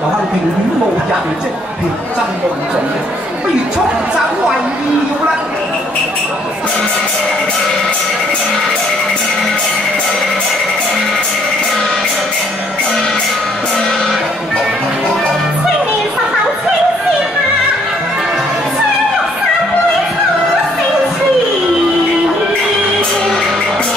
又系平远无人即平真无罪嘅不如冲走为妙啦。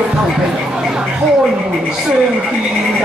腳投地，開門相見也。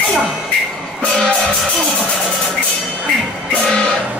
哎呀！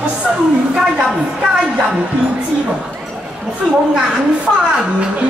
我身家人家人便知道，莫非我眼花撩亂？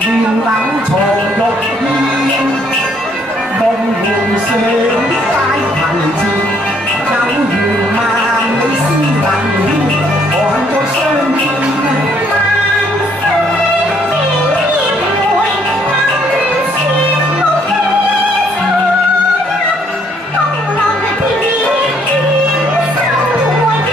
亂諗藏綠煙，夢回上街貧賤。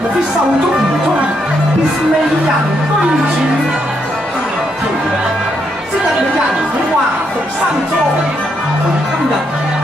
无非受足无终，便是美人归主。今日美人已话服生妆，同今日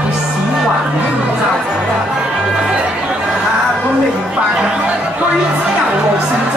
你使还冤家仔啊！啊，我明白。啊，女子人无善择，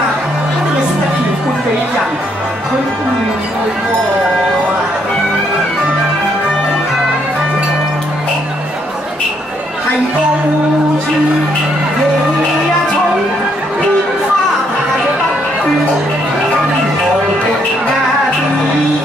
今日先得调换美人，佢唔会我。Thank. Thank you.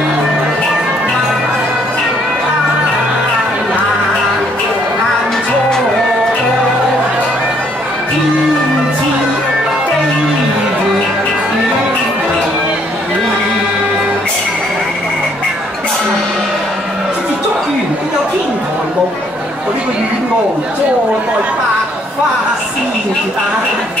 就是。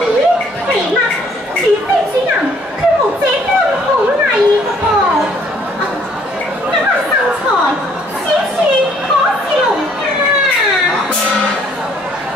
咦肥啦除非主人佢无这般好礼噶啊生才小说可是家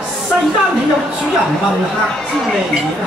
世间有主人问客之味啊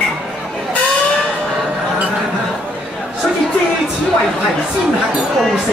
所以借此为题先行高兴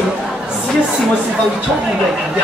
试一试我是否出现为人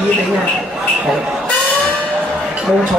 意你啊好冇错，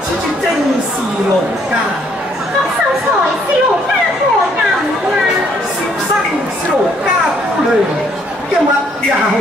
此处正是奴家。咁秀才是奴家何人啊？小生是奴家姑娘，今日也好啊！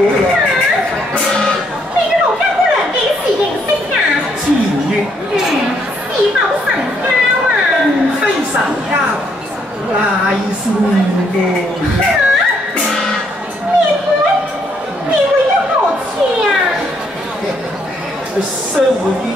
你嘅奴家姑娘几时认识噶？前月。嗯，是否神交啊？并非神交。乃是妹。sơn đi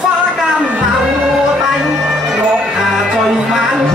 pha cam nào mua bánh lọt hà trời mang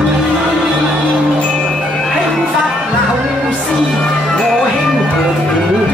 anh phát lão si ngô hình hồn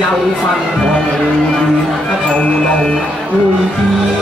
dâu phân hồn thầu đầu vui kia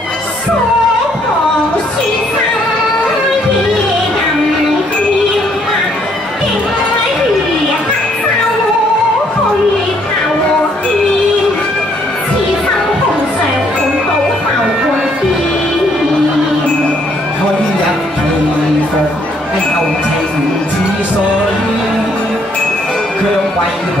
望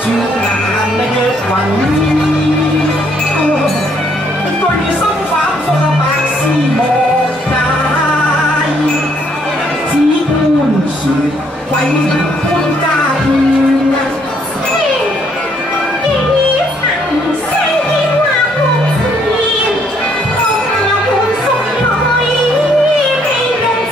转眼的云烟，对心反复百思莫解，只管说鬼。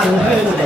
恨香凝，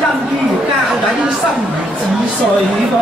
因於交底心如止水噃，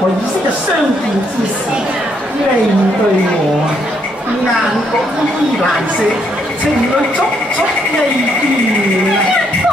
何以识得相见之時，面對我難講依依難捨，情淚足足依依。菩，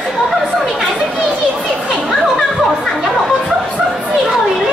事我今生未解得依依之情啊！何解婆神有我個濛心之淚呢？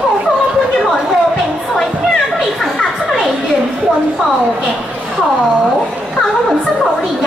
何故我半來和平在，家都未曾踏出個離怨歡嘅好。把我唔識老年人，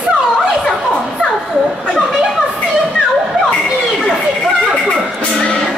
所謂就杭州府，我畀一个小九百二。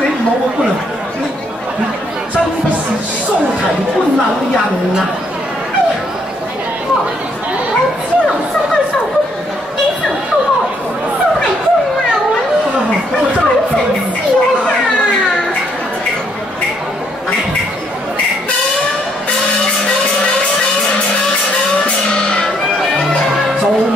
你唔好啊，姑娘，你你真是苏提官老人啊。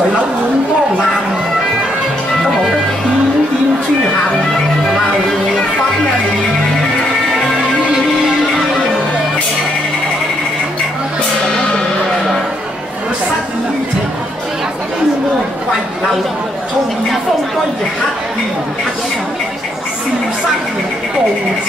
水樓染江南，咁冇得點見諸行留不念。失於情，烏門為樓，同風君亦黑而黑，笑生無恥。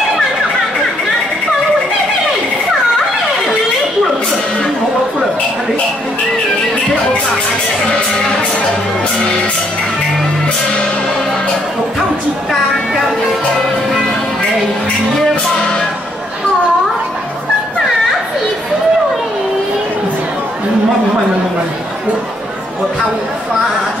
我偷花子，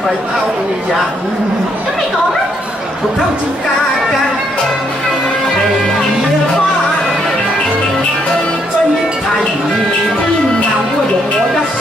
咪偷人。咁？偷子花，追提边有我我一双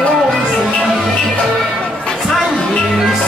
光，妻书，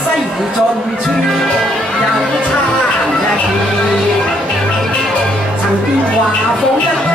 西湖尽处有差异。曾经话逢一家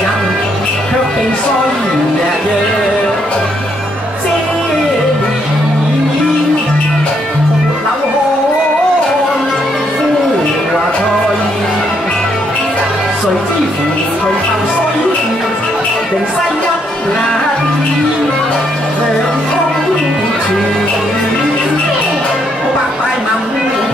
人。cut and song that yeah.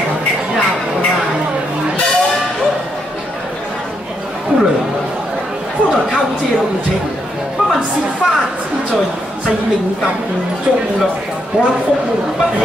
姑娘姑娘姑娘叩谢龙情不问雪花之罪使命感中了我幸福不起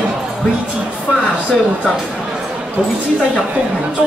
去折花相赠同师弟入到门中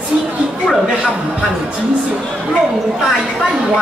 只见姑娘嘅含贫展笑龙大辉煌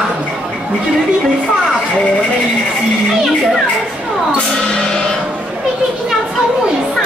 唔见你呢对花锄地子嘅你见见有草莓手